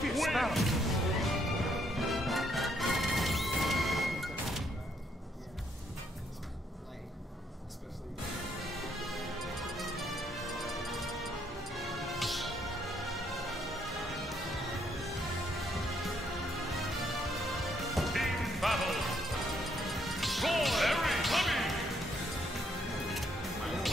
fierce battle.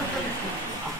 あっ。